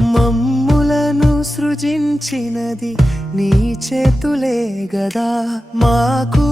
మమ్ములను సృజించినది నీ చేతులే గదా. మాకు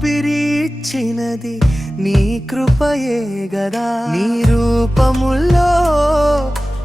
పిరిచినది నీ కృపయే గదా. నీ రూపముల్లో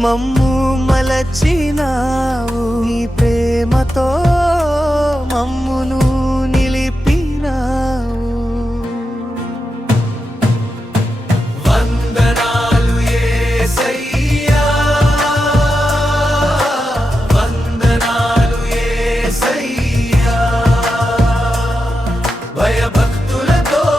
మమ్ము మలచినావు. నీ ప్రేమతో మమ్మును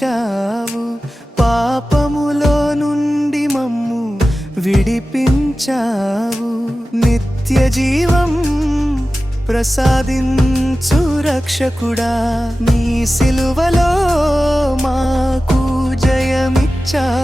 ప్రాణమిచ్చావు పాపములో నుండి మమ్ము విడిపించావు. నిత్య జీవం ప్రసాదించు రక్షకుడా. నీ సిలువలో మాకు జయమిచ్చావు.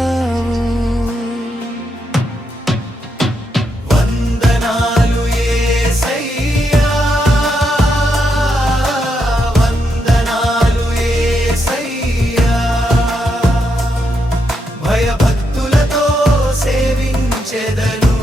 చెదను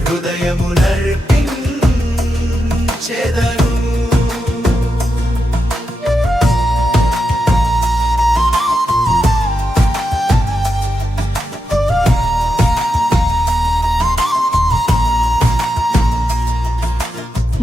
హృదయము చెదను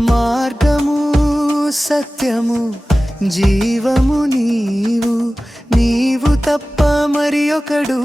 మార్గము సత్యము జీవము నీవు నీవు తప్ప మరి ఒకడు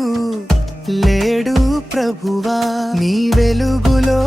లేడు ప్రభువా నీ వెలుగులో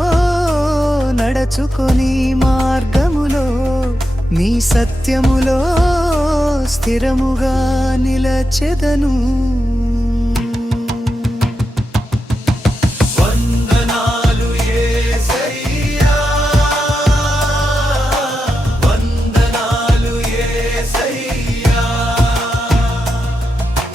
నడచుకొని మార్గములో నీ సత్యములో స్థిరముగా నిలచెదను.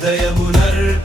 హృదయము నర్పించెదను.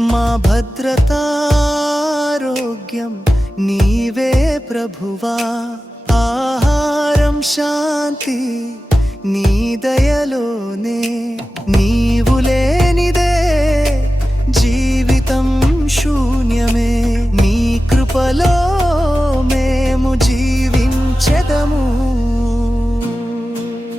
మా భద్రతారోగ్యం నీవే ప్రభువా. ఆహారం శాంతి నీ దయలో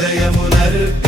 హృదయమునర్పి